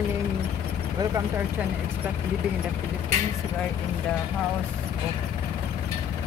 morning. Welcome to our channel, Expat Living in the Philippines. We are in the house of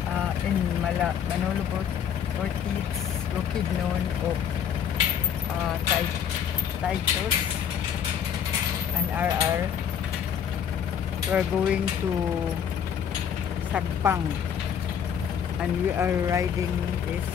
uh, in Mala, Manolo Ortiz, known of uh, Tit- Titus and RR. We're going to Sagpang and we are riding this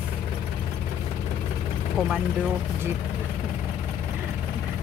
commando jeep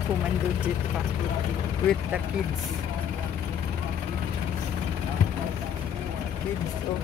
commando jeep pa. With the kids. Kids oh.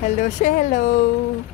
Hello say hello.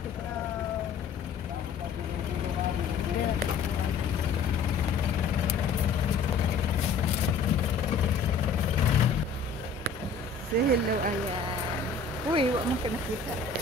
Say hello ayan. Uy wag mo ka nakita yeah.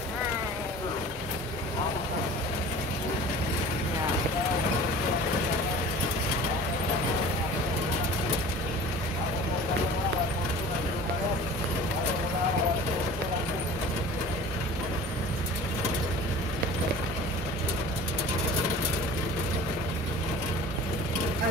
Oh,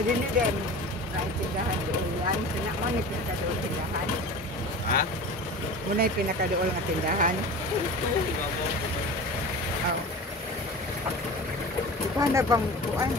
din din. Ay, tindahan doon yan. Mo ni pinakadool tindahan. Ha? Muna yung pinakadool nga tindahan. Oh. Ito na bang kuan?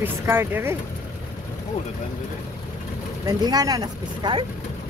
Piskar dire. Oo, datan dili. Landingan na nas piskar.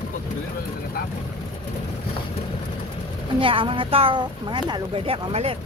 Ikot, dili mo sa natapos. Anya ang mga tao, mga nalugay diya, mamalit.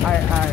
RR.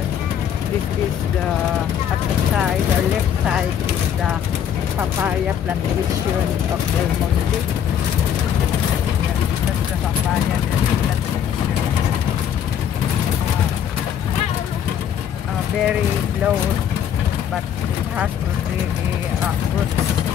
This is the, the side, or left side is the papaya plantation of Del Monte. The papaya. Uh, very low, but it has really uh, roots.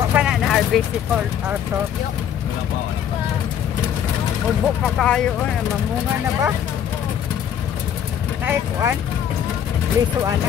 Wa pa na na-harvest it all also. Wala pa, wala pa. Ubo pa kayo, oh, mamunga na ba? Ay, kuan. Liso ana.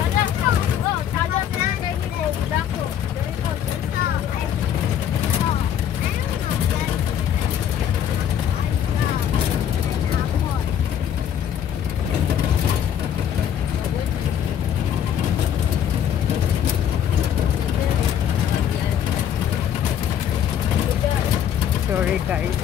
Sorry guys.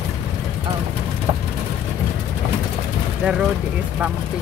Um, the road is bumpy.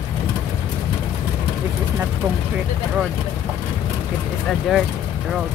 This is not concrete road. It is a dirt road.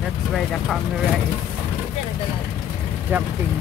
That's why the camera is jumping.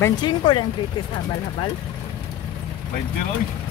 Benching ko lang sa habal-habal. 20 roy.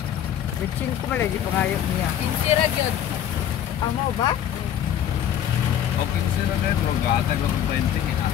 Benching ko malagi pangayo niya. Insira gyud. Amo ba? Okay, sila na yun. Pero gatag lang ng 20. eh, ha?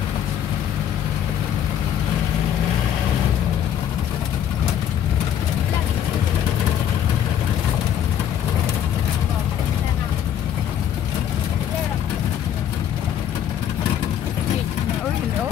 Oh, hello.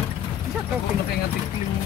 Isa ko Kung na kayo nga tikling mo.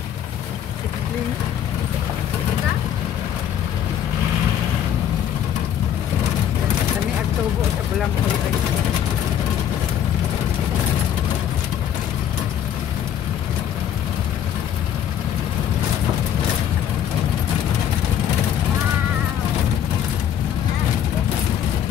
pinagling. Kami agtubo sa bulang kulay.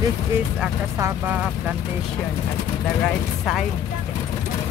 This is a cassava plantation at the right side,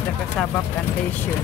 the cassava plantation.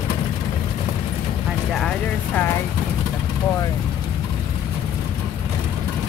And the other side is the corn.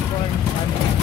Corn farming.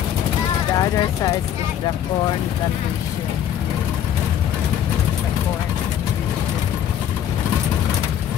The other side is the corn plantation. The corn plantation.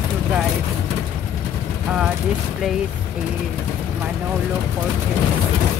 So guys, uh, this place is Manolo Fortune.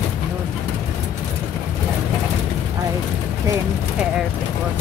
Came here because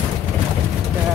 the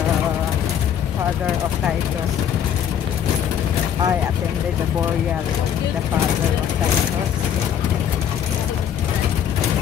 father of Titus I attended the burial of the father of Titus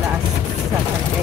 last Saturday.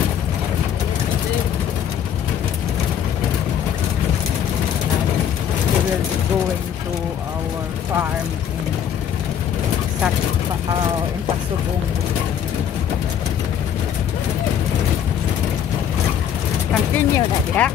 continue tadi ya.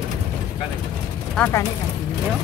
Akan ini ah, continue.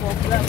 Problem.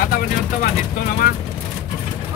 Atau ni untuk di tu nama?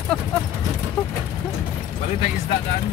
Ambut. Balik tayo isda daan.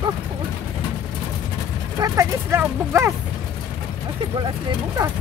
Bako. Katag isda o bugas. Kasi wala sila bugas.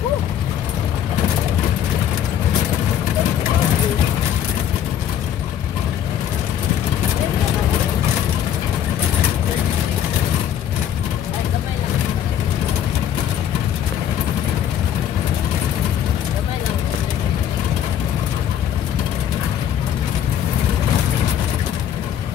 Oh.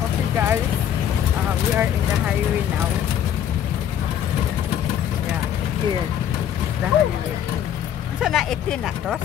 Okay guys, uh, we are in the highway now. Yeah, here, the highway. Saan na 18 na to?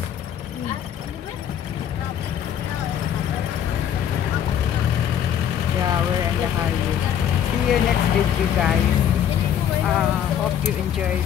Yeah, we're in the highway. See you next video guys. Uh, hope you enjoyed.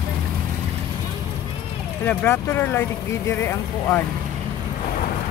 Laboratory like gidire ang kuan.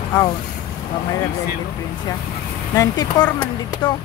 Aw, oh, may no? difference siya. 94 man dito.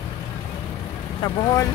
Sa Bohol.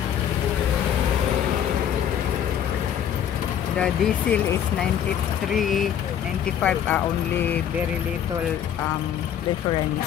The diesel is 93, 95 ah, only very little um, difference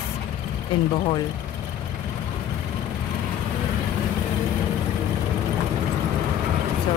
in Bohol. So,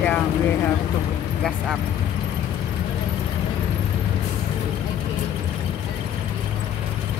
yeah, we have to gas up.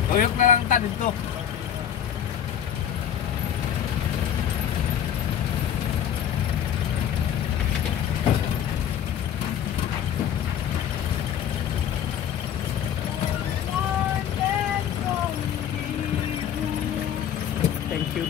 Tuyok na lang ta dito.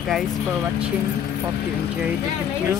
Guys for watching. Hope you enjoyed the video.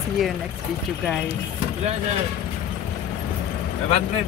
See you next video guys. 500.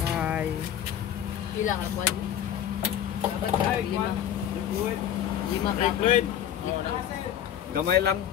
Bye. Ilang ako? Dapat lima. Lima ka. Gamay lang.